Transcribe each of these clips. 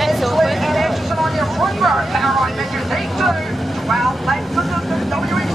That's Inslee awkward. and Anderson on your front row. Power Midget Heat 2. 12 lengths of the WX.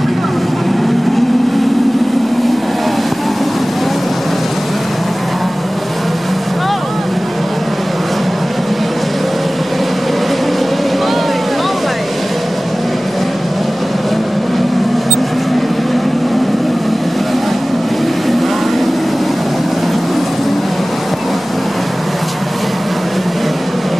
Here we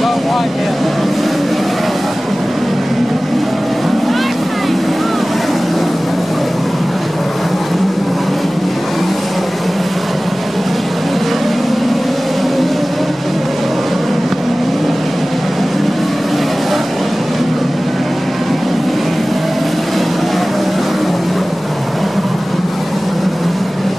go. Can't go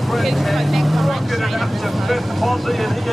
and rocketed it up to fifth Aussie and he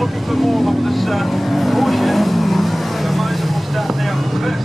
looking for more of Porsche. So Moses will start now fifth.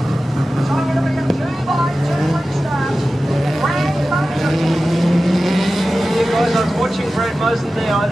Yeah, guys, I was watching Brad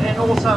and also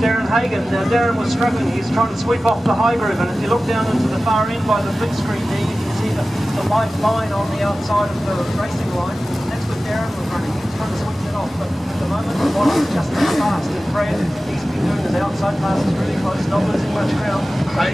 Daren. Now, Daren was struggling. He's trying to sweep off the high groove, and if you look down into the far end by the big screen there, you can see the, the line on the outside of the racing line. That's where Daren was running. To sweep it off, but at the moment, the bottom is just too fast. And Brad, he's been doing his outside passes really close, not losing much ground.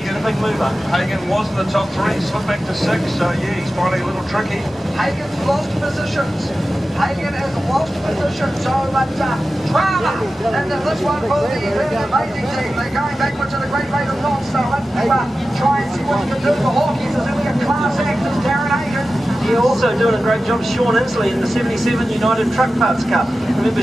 He's a big mover. Hagan was in the top three, slipped back to six, so yeah, he's finding a little tricky. Hagan's lost positions. Hagan has lost positions, so but uh, drama. And this one for the, the amazing team. They're going backwards at a great rate of knots, so let's uh, try and see what he can do for Hawkins. There's only a class act as Daren Hagan. You're also doing a great job, Sean Inslee, in the 77 United Truck Parts Cup. Remember,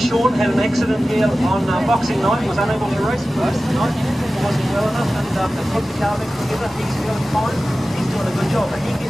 Sean had an accident here on uh, Boxing Night, was unable to race the night, wasn't well enough, and put the car back together. He's feeling fine. He's doing a good job,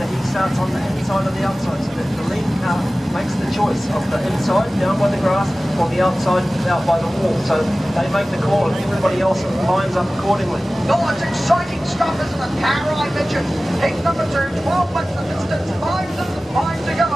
and he gets to choose whether he starts on the inside or the outside. So that the lead car makes the choice of the inside, down by the grass, or the outside, out by the wall. So they make the call, and everybody else lines up accordingly. Oh, it's exciting stuff, isn't it? Power I mentioned. Heat number two, 12 minutes the distance, five to, to go.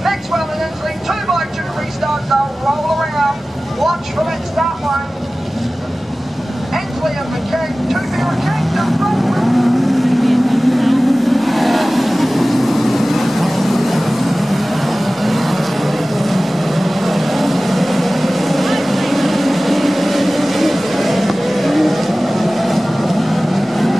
Maxwell and Inslee, two by two restart, they'll roll around. Watch for that start line. Inslee and McKay, two for McKay,